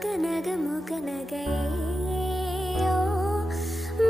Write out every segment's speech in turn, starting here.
முகநக முகநகை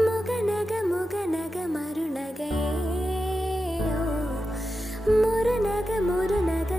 முகநக முகநக மருநகை முருநக முருநக.